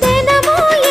தினமும்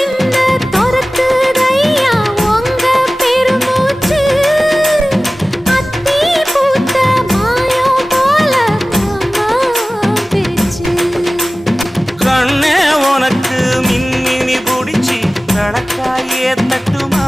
தட்டுமா?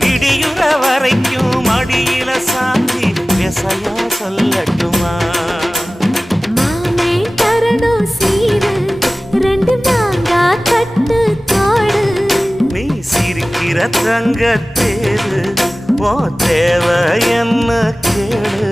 இடியுற வரைக்கும் அடியில சாந்தி விசையா சொல்லட்டுமா? ஆயிர தங்க தேரு ஓ தேவை என்ன கேடு?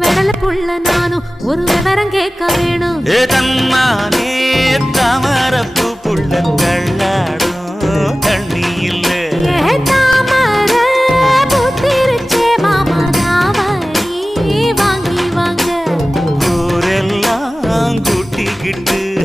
வெடலுக்குள்ள நானும் ஒரு விவரம் கேட்க வேணும். ஏ தன்னானே தாமரப்பு புள்ள கள்ளாடும் தண்ணியில் வாங்கி வாங்க. ஊரெல்லாம் கூட்டிக்கிட்டு